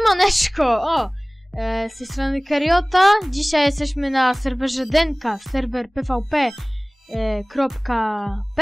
Siemaneczko! O! E, z tej strony Kariota. Dzisiaj jesteśmy na serwerze Denka, serwer pvp.pl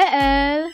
e.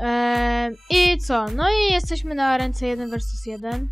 E, I co? No i jesteśmy na ręce 1 vs 1.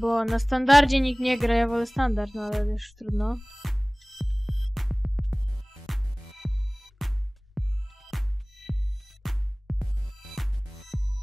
Bo na standardzie nikt nie gra, ja wolę standard, no ale już trudno.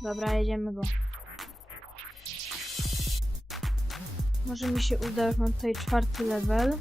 Dobra, jedziemy go. Może mi się uda, jak mam tutaj czwarty level.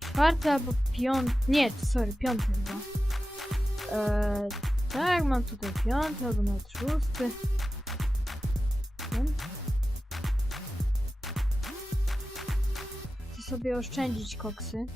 Czwarty albo piąty. Nie, sorry, piąty chyba. Eee, tak, mam tutaj piąty albo nawet szósty. Chcę sobie oszczędzić koksy.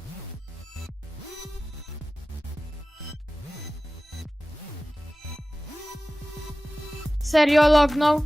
Serio lognął?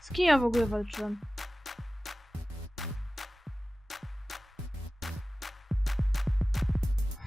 Z kim ja w ogóle walczyłem?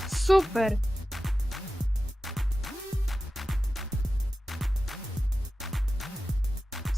Super!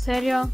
Serio?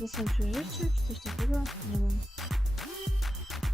Jestem przy życiu, czy coś takiego? Nie wiem.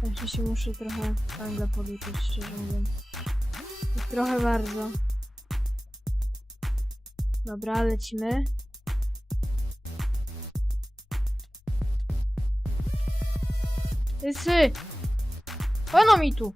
Także się muszę trochę węgla policzyć, szczerze mówiąc. Trochę bardzo. Dobra, lecimy.Ysy! Ono mi tu!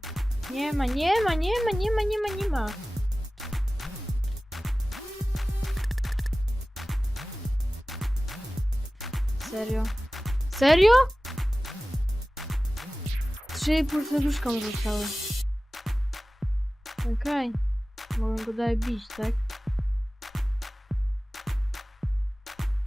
Nie ma, nie ma, nie ma, nie ma, nie ma, nie ma. Serio? Serio? Trzy pół serduszka mu zostały. Okej. Mogę go dalej bić, tak?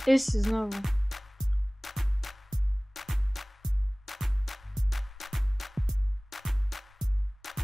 Ysy znowu.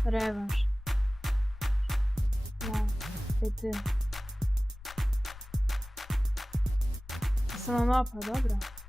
Rewanż. No, ty, ty. Sama mapa, dobra.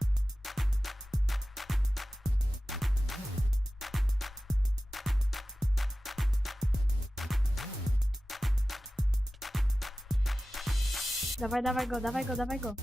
Dawaj, dawaj go, dawaj go, dawaj go.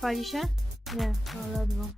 Pali się? Nie, to ledwo.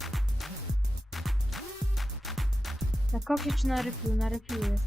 Na koksie czy na ryflu? Na ryflu jest.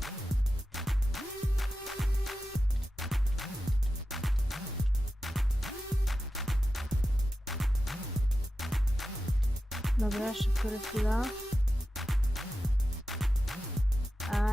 Dobra, szybko refila.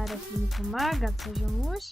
Refil nie pomaga, co ziomuś?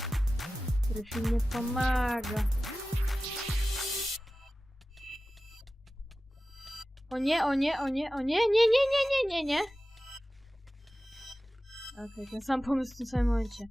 Refil nie pomaga. O nie, o nie, o nie, o nie, nie, nie, nie, nie, nie, nie. Okej, ten sam pomysł w tym samym momencie.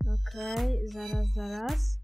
Okej, zaraz, zaraz.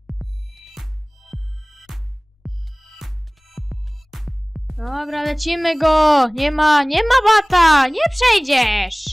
Dobra, lecimy go! Nie ma, nie ma bata! Nie przejdziesz!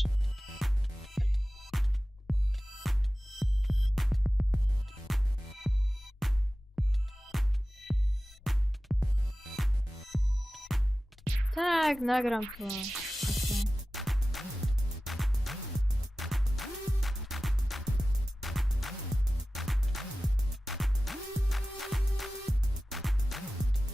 Tak, nagram to.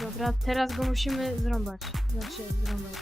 Dobra, teraz go musimy zrąbać. Znaczy, zrąbać.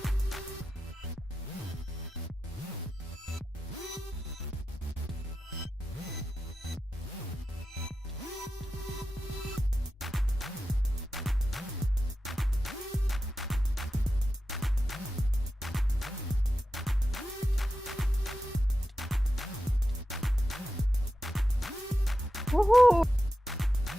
Uhu!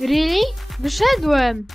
Really? Wyszedłem!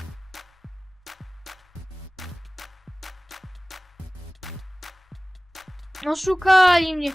Oszukali mnie!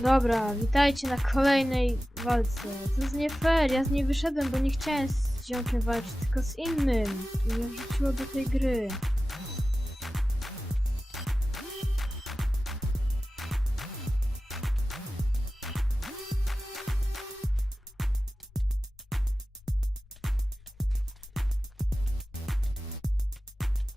Dobra, witajcie na kolejnej walce. To jest nie fair, ja z niej wyszedłem, bo nie chciałem z ziomkiem walczyć, tylko z innym. I mnie wrzuciło do tej gry.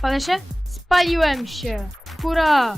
Spalę się? Spaliłem się! Hurra!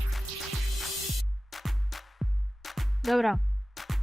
Dobra.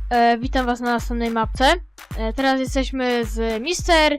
E, witam was na następnej mapce. E, teraz jesteśmy z Mister.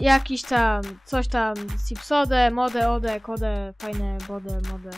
Jakiś tam, coś tam, Sipsode, Mode, Ode, Kode, fajne, Bode, Mode.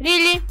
Really?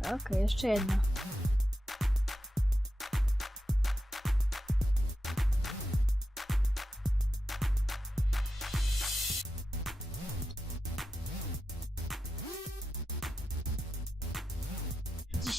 Okej, jeszcze jedna.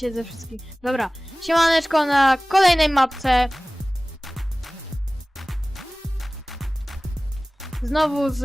Dzisiaj ze wszystkich. Dobra, siemaneczko na kolejnej mapce. Znowu z...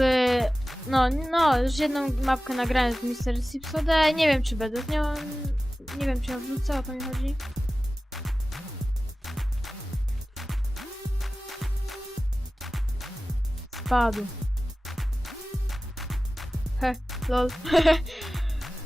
No, no, już jedną mapkę nagrałem z Mr. Sipsode. Nie wiem, czy będę z nią... Nie wiem, czy ją wrzucę, o to mi chodzi. Spadł. He, lol.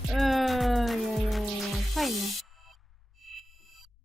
Ejejej, fajnie.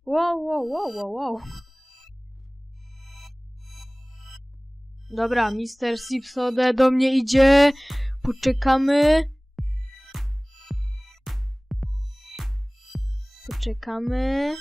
Wow, wow, wow, wow, wow. Dobra, Mr. Sipsode do mnie idzie. Poczekamy. Poczekamy.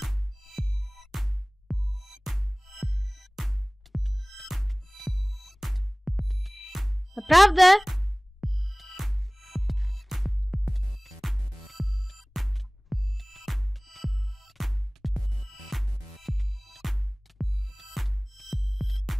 Naprawdę?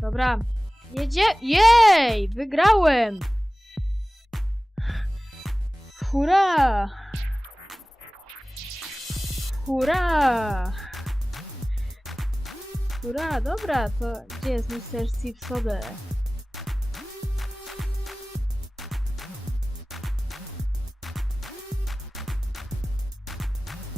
Dobra. Jedzie? Jej! Wygrałem! Hurra! Hurra! Hurra, dobra, to gdzie jest Mr. Sipsode?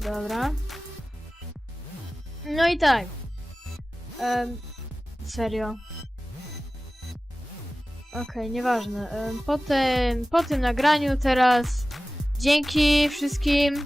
Dobra. No i tak. Em, serio. Okej, nieważne. Em, po, tym, po tym nagraniu teraz dzięki wszystkim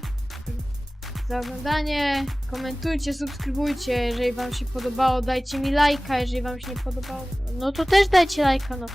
za oglądanie. Komentujcie, subskrybujcie. Jeżeli wam się podobało, dajcie mi lajka. Jeżeli wam się nie podobało, no to też dajcie lajka. No.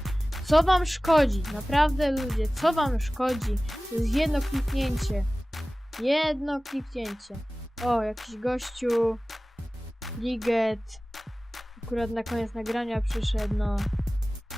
Co wam szkodzi? Naprawdę ludzie, co wam szkodzi? To jest jedno kliknięcie. Jedno kliknięcie. O, jakiś gościu. Liget. Akurat na koniec nagrania przyszedł, no.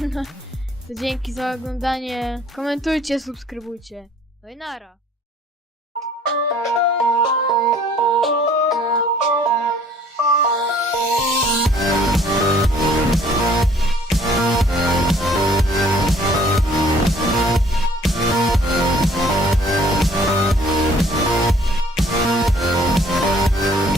to dzięki za oglądanie. Komentujcie, subskrybujcie. No i nara.